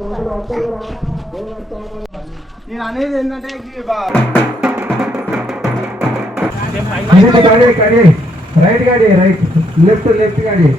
నేను అనేది ఏంటంటే ఈ బా- గాడి గాడి. రైట్ గాడి రైట్ లెఫ్ట్ లెఫ్ట్ గాడి.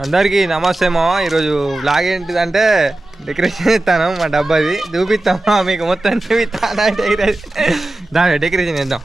అందరికీ నమస్తే మామ. ఈరోజు బ్లాగ్ ఏంటిదంటే డెకరేషన్ ఇస్తాను మా డబ్బాది. చూపిస్తామా? మీకు మొత్తం చూపిస్తాను. డెకరేషన్ దాని డెకరేషన్ చేద్దాం.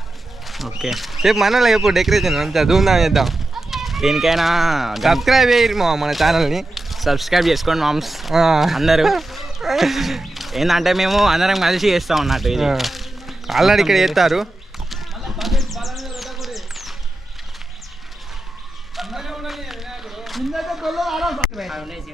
ఓకే. చెప్పు మనలో చెప్పు డెకరేషన్ అంతా. ధూమ్ధాం చేద్దాం. దేనికైనా సబ్స్క్రైబ్ చేయరు మా మన ఛానల్ని సబ్స్క్రైబ్ చేసుకోండి మామ్స్. అందరూ. ఏంటంటే మేము అందరం కలిసి చేస్తాం అన్నట్టు ఇది. ఆల్రెడీ ఇక్కడ చేస్తారు.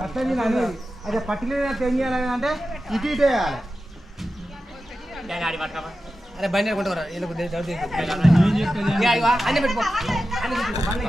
అట్లా నేను అనేది. అదే పట్టిలేని ఏం చేయాలి అంటే ఇటు ఇటు వేయాలి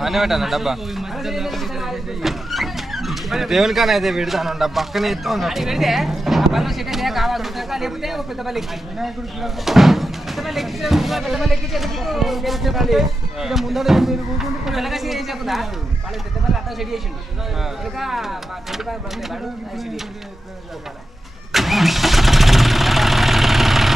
అన్నీ పెట్టాను డబ్బా. దేవునికైనా అయితే పెడతాను డబ్బా పక్కనే ఇస్తాను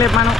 ముందర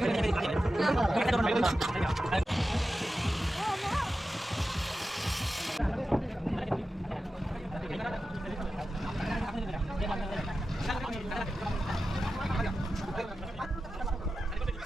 మీరు కూర్చుంటే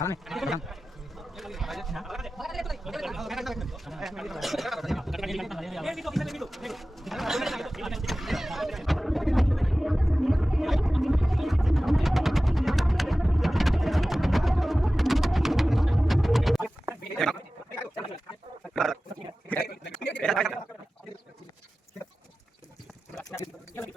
ఆ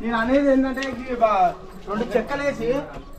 నేను అనేది ఏంటంటే ఈ బా- రెండు చెక్కలు వేసి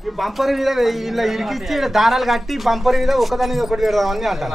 ఈ బంపర్ మీద వే- ఇలా ఇరికిచ్చి ఈడ దారాలు కట్టి బంపర్ మీద ఒకదాని మీద ఒకటి పెడదామని అంటాను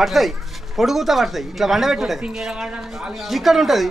పడతాయి పొడుగుతా పడతాయి ఇట్లా వండబెట్టుడే ఇక్కడ ఉంటది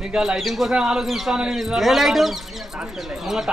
నీకు లైటింగ్ కోసం ఆలోచిస్తాను ఏ లైట్ మూత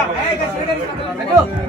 పడుతుంది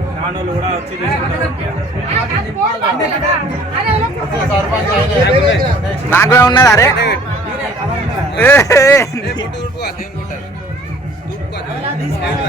పద్మకల పెట్టినా నాకు కూడా ఉన్నది అరే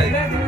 ఆ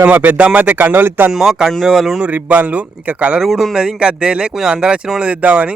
ఇక్కడ మా పెద్దమ్మ అయితే కండవలు ఇస్తాను కండవలు రిబ్బన్లు. ఇంకా కలర్ కూడా ఉన్నది. ఇంకా అదేలే కొంచెం అందరు వచ్చిన వాళ్ళు తెద్దామని.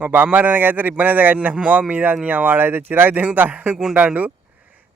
మా బామ్మారానికి అయితే రిబ్బన్ అయితే కట్టినమ్మో మీద నీ వాడైతే చిరాకు దిగుతా అనుకుంటాడు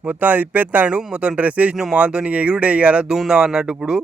మొత్తం అది ఇప్పేస్తాడు మొత్తం డ్రెస్ వేసిన. మాతో నీకు ఎగురుడే వేయాలా దూందాం అన్నట్టు ఇప్పుడు.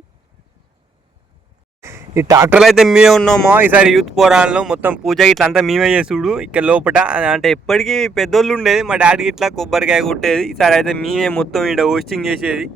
ఈ ట్రాక్టర్లు అయితే మేమే ఉన్నామో? ఈసారి యూత్ పోరాల్లో మొత్తం పూజ ఇట్లా అంతా మేమే చేసుడు ఇక్కడ లోపల అంటే ఎప్పటికీ పెద్దోళ్ళు ఉండేది. మా డాడీకి ఇట్లా కొబ్బరికాయ కొట్టేది. ఈసారి అయితే మేమే మొత్తం ఇక్కడ హోస్టింగ్ చేసేది.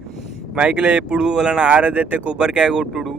మైకులో ఎప్పుడు వాళ్ళని ఆరతి అయితే కొబ్బరికాయ కొట్టుడు.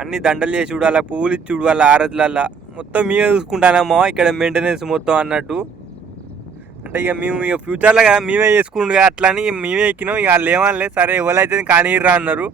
అన్ని దండలు చేసుడు అలా పువ్వులు ఇచ్చుడు వాళ్ళ ఆరతులల్లా. మొత్తం మేమే చూసుకుంటానమ్మా ఇక్కడ మెయింటెనెన్స్ మొత్తం అన్నట్టు? అంటే ఇక మేము ఇక ఫ్యూచర్లో కదా మేమే చేసుకుండు అట్లా అని మేమే ఎక్కినాం ఇక వాళ్ళు ఏమనలేదు సరే ఎవరైతే కానీరా అన్నారు.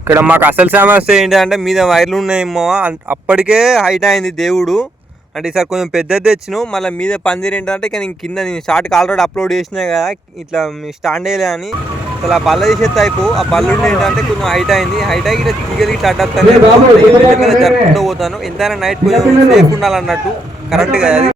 ఇక్కడ మాకు అసలు సమస్య ఏంటంటే మీద వైర్లు ఉన్నాయేమో అప్పటికే హైట్ అయింది దేవుడు. అంటే ఈసారి కొంచెం పెద్దది తెచ్చినాం మళ్ళీ మీద పందిరి ఏంటంటే ఇక నేను కింద నేను షార్ట్కి ఆల్రెడీ అప్లోడ్ చేసినా కదా ఇట్లా మీ స్టాండ్ వేయలే అని. అసలు ఆ బల్ల తీసే టైపు ఆ బల్ల ఏంటంటే కొంచెం హైట్ అయింది. హైట్ అయ్యి ఇట్లా అడ్డస్తాను జరుపుకుంటూ పోతాను. ఎంతైనా నైట్ కొంచెం సేఫ్ ఉండాలన్నట్టు. కరెక్ట్ కదా అది.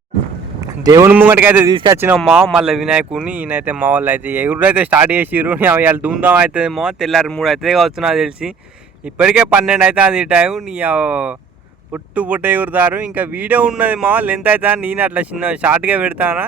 దేవుని ముంగటికి అయితే తీసుకొచ్చినాం మా మళ్ళీ వినాయకుడిని. ఈయనైతే మా వాళ్ళు అయితే ఎగురు అయితే స్టార్ట్ చేసిర్రు ఇవాళ ధూమ్ధాం అవుతుందేమో తెల్లారి మూడు అయితే కావచ్చు నాకు తెలిసి. ఇప్పటికే పన్నెండు అయితే అది టైం నీ పొట్టు పొట్ట ఎగురుతారు. ఇంకా వీడియో ఉన్నది మా లెంత్ అవుతా నేను అట్లా చిన్న షార్ట్గా పెడతానా?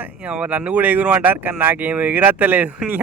నన్ను కూడా ఎగురు అంటారు. కానీ నాకేం ఎగురత్తలేదు. నీ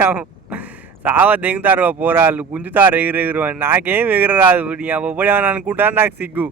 సావ దెంగుతారు ఆ పోరాళ్ళు. గుంజుతారు ఎగురు ఎగురు అని. నాకేం ఎగురరాదు. నీ ఒబ్బడేమని అనుకుంటాను నాకు సిగ్గు.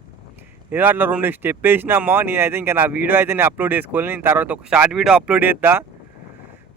ఏదో అట్లా రెండు స్టెప్ వేసినామా. నేనైతే ఇంకా నా వీడియో అయితే నేను అప్లోడ్ చేసుకోవాలి. నేను తర్వాత ఒక షార్ట్ వీడియో అప్లోడ్ చేస్తా.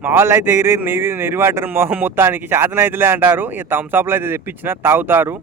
మా వాళ్ళు అయితే ఎగిరి నెరి నెరివాటర్ మొహం మొత్తానికి. శాతం అవుతలే అంటారు. ఇక థమ్స్అప్లో అయితే తెప్పించిన. తాగుతారు.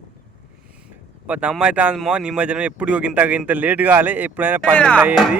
ఒక దమ్మ అయితే మో నిమజ్జనం ఎప్పుడు ఇంత ఇంత లేట్ కాలే ఎప్పుడైనా పన్నెండు అయ్యేది.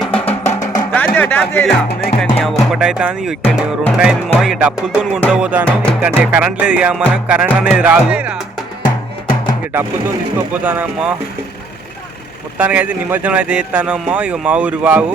కానీ ఆ ఒక్కటైతే అంది, ఇక్కడ రెండు అయింది మో ఇక డబ్బులతో కొంటూ పోతాను. ఇంకా కరెంట్ లేదు ఇక మనకు కరెంట్ అనేది రాదు. ఇక డబ్బులతో తీసుకోపోతానమ్మా మొత్తానికి అయితే నిమజ్జనం అయితే చేస్తానమ్మా ఇక మా ఊరి బావు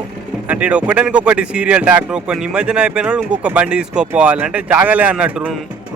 అంటే ఇక్కడ ఒకటానికి ఒకటి సీరియల్ ట్రాక్టర్ ఒక నిమజ్జనం అయిపోయిన వాళ్ళు ఇంకొక బండి తీసుకోపోవాలి. అంటే జాగలే అన్నట్టు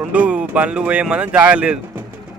రెండు బండ్లు పోయే మనం జాగలేదు.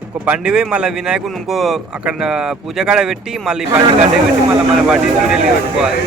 ఒక బండి పోయి మళ్ళీ వినాయకుని ఇంకో అక్కడ పూజ కాడ పెట్టి మళ్ళీ బండి గడ్డ పెట్టి మళ్ళీ మన బండి సీరియల్ పెట్టుకోవాలి.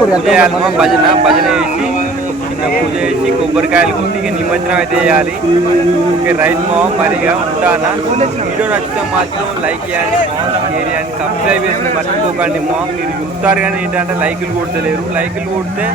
పూజ చేయాలమ్మా భజన భజన చేసి చిన్న పూజ చేసి కొబ్బరికాయలు కొట్టి నిమజ్జనం అయితే చేయాలి. ఓకే రైట్ మా మరిగా ఉంటానా? వీడియో నచ్చితే మాత్రం లైక్ చేయండి షేర్ చేయండి సబ్స్క్రైబ్ చేసి మర్చిపోకండి మా. మీరు చూస్తారు కానీ ఏంటంటే లైకులు కొడతలేరు. లైకులు కొడితే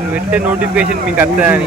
నేను పెట్టే నోటిఫికేషన్ మీకు వస్తాయని.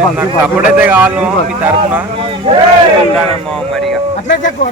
మా నాకు సపోర్ట్ అయితే కావాలి మా మీ తరఫున ఉంటానమ్మా మరిగా అట్లా చెక్కు